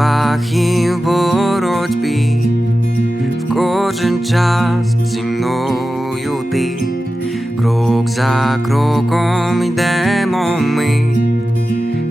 битвах і в боротьбі, в кожен час зі мною ти, крок за кроком йдемо ми.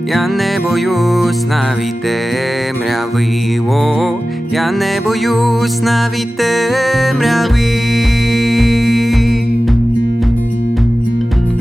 Я не боюсь навіть темряви, о, я не боюсь навіть темряви.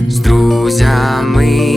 З друзями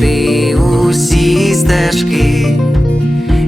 ти усі стежки.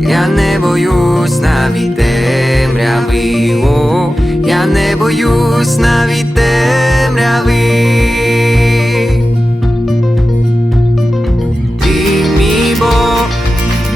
Я не боюсь навіть темряви, о, я не боюсь навіть темряви. Ти мій Бог,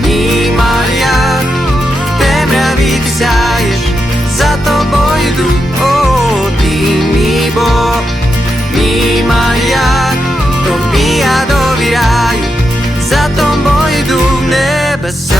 мій темряві сяєш, за тобою йду, о, ти мій Бог, мій маяк, небеса. Небеса,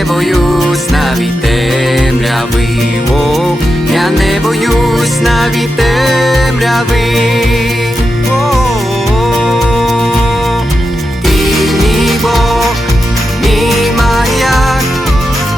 не боюсь навіть темряви, о, я не боюсь навіть темряви. О, ти мій Бог, мій маяк, в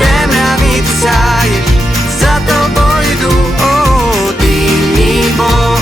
за тобою йду, о, ти мій Бог,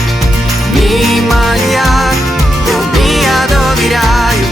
мій маяк, тобі я довіряю,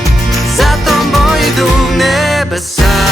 за тобою йду в небеса.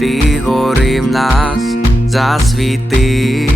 Ти гори в нас засвіти,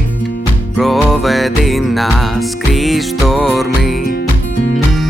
проведи нас крізь шторми,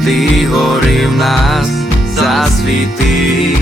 ти гори в нас засвіти,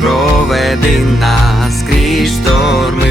проведи нас крізь шторми.